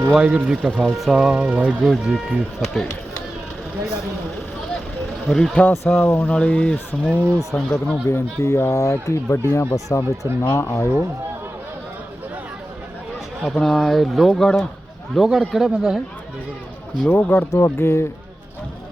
ਵਾਹਿਗੁਰੂ ਜੀ ਕਾ ਖਾਲਸਾ, ਵਾਹਿਗੁਰੂ ਜੀ ਕੀ ਫਤਿਹ। ਰੀਠਾ ਸਾਹਿਬ ਆਉਣ ਵਾਲੀ ਸਮੂਹ ਸੰਗਤ ਨੂੰ ਬੇਨਤੀ ਆ ਕਿ ਵੱਡੀਆਂ ਬੱਸਾਂ ਵਿੱਚ ਨਾ ਆਇਓ। ਆਪਣਾ ਇਹ ਲੋਹਗੜ੍ਹ ਲੋਹਗੜ੍ਹ ਕਿਹੜਾ ਪੈਂਦਾ ਹੈ ਲੋਹਗੜ੍ਹ ਤੋਂ ਅੱਗੇ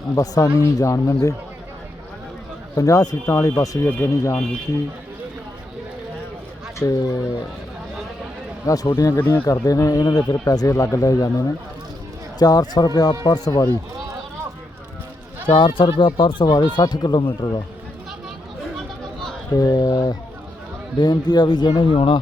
ਬੱਸਾਂ ਨਹੀਂ ਜਾਣ ਦਿੰਦੇ। 50 ਸੀਟਾਂ ਵਾਲੀ ਬੱਸ ਵੀ ਅੱਗੇ ਨਹੀਂ ਜਾਣ ਦਿੱਤੀ। ਤੇ ਆ ਛੋਟੀਆਂ ਗੱਡੀਆਂ ਕਰਦੇ ਨੇ, ਇਹਨਾਂ ਦੇ ਫਿਰ ਪੈਸੇ ਅਲੱਗ ਲਏ ਜਾਂਦੇ ਨੇ। 400 ਰੁਪਇਆ ਪਰ ਸਵਾਰੀ। 400 ਰੁਪਇਆ ਪਰ ਸਵਾਰੀ 60 ਕਿਲੋਮੀਟਰ ਦਾ। ਤੇ ਬੇਨਤੀ ਆ ਵੀ ਜਿਹਨੇ ਵੀ ਆਉਣਾ,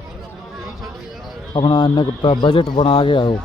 ਆਪਣਾ ਇੰਨਾ ਕੁ ਬਜਟ ਬਣਾ ਕੇ ਆਓ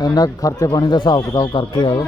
ਇੰਨਾ ਕੁ ਖਰਚੇ ਪਾਣੀ ਦਾ ਹਿਸਾਬ ਕਿਤਾਬ ਕਰਕੇ ਆਓ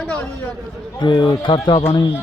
ਕਿ ਖਰਚਾ ਪਾਣੀ,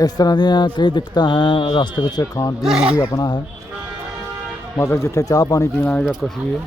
ਇਸ ਤਰ੍ਹਾਂ ਦੀਆਂ ਕਈ ਦਿੱਕਤਾਂ ਹੈ, ਰਸਤੇ ਵਿੱਚ ਖਾਣ ਪੀਣ ਵੀ ਆਪਣਾ ਹੈ। ਮਤਲਬ ਜਿੱਥੇ ਚਾਹ ਪਾਣੀ ਪੀਣਾ ਹੈ ਜਾਂ ਕੁਝ ਵੀ ਹੈ।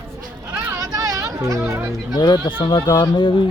ਤੇ ਮੇਰੇ ਦੱਸਣ ਦਾ ਕਾਰਨ ਇਹ ਵੀ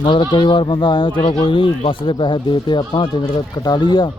ਮਤਲਬ ਕਈ ਵਾਰ ਬੰਦਾ ਆਇਆ, ਚਲੋ ਕੋਈ ਨਹੀਂ, ਬੱਸ ਦੇ ਪੈਸੇ ਦੇ ਤੇ ਆਪਾਂ, ਟਿਕਟ ਤਾਂ ਕਟਾ ਲਈ ਆ।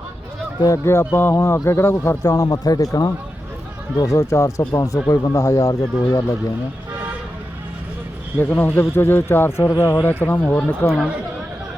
ਤੇ ਅੱਗੇ ਆਪਾਂ ਹੁਣ ਅੱਗੇ ਕਿਹੜਾ ਕੋਈ ਖਰਚਾ ਆਉਣਾ, ਮੱਥਾ ਹੀ ਟੇਕਣਾ। 200 400 500 ਕੋਈ ਬੰਦਾ 1000 ਜਾਂ 2000 ਲੱਗ ਜਾਂਦਾ ਲੇਕਿਨ ਉਸ ਦੇ ਵਿੱਚੋਂ ਜੋ 400 ਰੁਪਏ ਹੋੜਾ ਇੱਕਦਮ ਹੋਰ ਨਿਕਲਣਾ,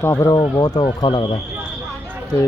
ਤਾਂ ਫਿਰ ਉਹ ਬਹੁਤ ਔਖਾ ਲੱਗਦਾ। ਤੇ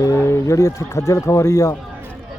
ਜਿਹੜੀ ਇੱਥੇ ਖੱਜਲ ਖਵਾਰੀ ਆ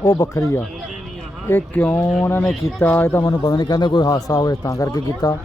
ਉਹ ਵੱਖਰੀ ਆ। ਇਹ ਕਿਉਂ ਉਹਨਾਂ ਨੇ ਕੀਤਾ, ਇਹ ਤਾਂ ਮੈਨੂੰ ਪਤਾ ਨਹੀਂ, ਕਹਿੰਦੇ ਕੋਈ ਹਾਦਸਾ ਹੋਵੇ ਤਾਂ ਕਰਕੇ ਕੀਤਾ।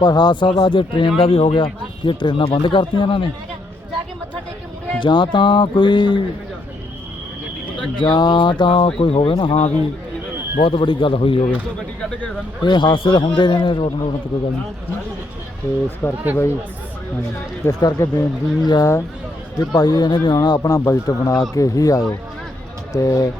ਪਰ ਹਾਦਸਾ ਤਾਂ ਅੱਜ ਟ੍ਰੇਨ ਦਾ ਵੀ ਹੋ ਗਿਆ ਕਿ ਇਹ ਟ੍ਰੇਨਾਂ ਬੰਦ ਕਰਤੀਆਂ ਇਹਨਾਂ ਨੇ। ਜਾਂ ਤਾਂ ਕੋਈ, ਜਾਂ ਤਾਂ ਕੋਈ ਹੋਵੇ ਨਾ, ਹਾਂ ਵੀ ਬਹੁਤ ਵੱਡੀ ਗੱਲ ਹੋਈ ਹੋਵੇ। ਇਹ ਹਾਦਸੇ ਤਾਂ ਹੁੰਦੇ ਨੇ, ਰੋਡ ਰੋਡ ਤੇ ਕੋਈ ਗੱਲ ਨਹੀਂ। ਤੇ ਇਸ ਕਰਕੇ ਬਾਈ ਇਸ ਕਰਕੇ ਬੇਨਤੀ ਹੈ ਕਿ ਭਾਈ ਇਹਨੇ ਵੀ ਆਉਣਾ, ਆਪਣਾ ਬਜਟ ਬਣਾ ਕੇ ਹੀ ਆਇਓ। ਤੇ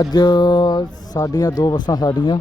ਅੱਜ ਸਾਡੀਆਂ ਦੋ ਬੱਸਾਂ ਸਾਡੀਆਂ।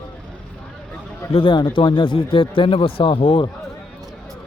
ਲੁਧਿਆਣੇ ਤੋਂ ਆਈਆਂ ਸੀ ਤੇ ਤਿੰਨ ਬੱਸਾਂ ਹੋਰ,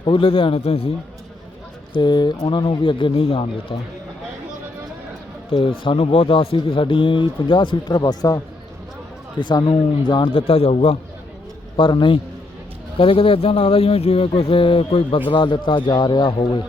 ਉਹ ਵੀ ਲੁਧਿਆਣੇ ਤੋਂ ਹੀ ਸੀ। ਤੇ ਉਹਨਾਂ ਨੂੰ ਵੀ ਅੱਗੇ ਨਹੀਂ ਜਾਣ ਦਿੱਤਾ। ਤੇ ਸਾਨੂੰ ਬਹੁਤ ਆਸ ਸੀ ਕਿ ਸਾਡੀ ਇਹ 50 ਸੀਟਰ ਬੱਸ ਆ ਕਿ ਸਾਨੂੰ ਜਾਣ ਦਿੱਤਾ ਜਾਊਗਾ। ਪਰ ਨਹੀਂ ਕਦੇ ਕਦੇ ਇਦਾਂ ਲੱਗਦਾ ਜਿਵੇਂ ਜਿਵੇਂ ਕਿਸੇ, ਕੋਈ ਬਦਲਾ ਲਿੱਤਾ ਜਾ ਰਿਹਾ ਹੋਵੇ।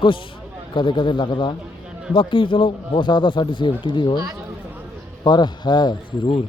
ਕੁਝ ਕਦੇ ਕਦੇ ਲੱਗਦਾ। ਬਾਕੀ ਚਲੋ, ਹੋ ਸਕਦਾ ਸਾਡੀ ਸੇਫਟੀ ਦੀ ਹੋਵੇ ਪਰ ਹੈ ਜ਼ਰੂਰ।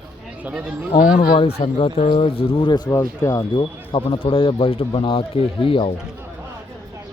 ਆਉਣ ਵਾਲੀ ਸੰਗਤ ਜ਼ਰੂਰ ਇਸ ਵੱਲ ਧਿਆਨ ਦਿਓ। ਆਪਣਾ ਥੋੜਾ ਜਿਹਾ ਬਜਟ ਬਣਾ ਕੇ ਹੀ ਆਓ।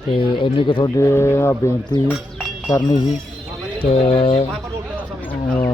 ਤੇ ਇੰਨੀ ਕੁ ਤੁਹਾਡੇ ਆ ਬੇਨਤੀ ਕਰਨੀ ਸੀ। ਤੇ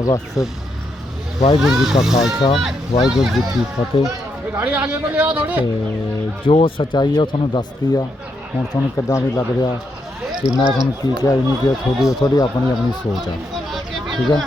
ਬਸ ਵਾਹਿਗੁਰੂ ਜੀ ਕਾ ਖਾਲਸਾ, ਵਾਹਿਗੁਰੂ ਜੀ ਕੀ ਫਤਿਹ। ਤੇ ਜੋ ਸਚਾਈ ਹੈ ਉਹ ਤੁਹਾਨੂੰ ਦੱਸਦੀ ਆ। ਹੁਣ ਤੁਹਾਨੂੰ ਕਿੱਦਾਂ ਦੀ ਲੱਗ ਰਿਹਾ। ਕਿ ਮੈਂ ਤੁਹਾਨੂੰ ਕੀ ਕਿਹਾ ਹੀ ਨਹੀਂ ਕਿ ਤੁਹਾਡੀ ਤੁਹਾਡੀ ਆਪਣੀ ਆਪਣੀ ਸੋਚ ਆ। ਠੀਕ ਹੈ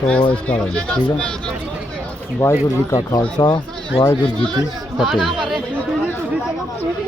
ਤੋ ਇਸ ਤਰ੍ਹਾਂ ਹੈ ਠੀਕ ਹੈ ਵਾਹਿਗੁਰੂ ਜੀ ਕਾ ਖਾਲਸਾ ਵਾਹਿਗੁਰੂ ਜੀ ਕੀ ਫਤਿਹ।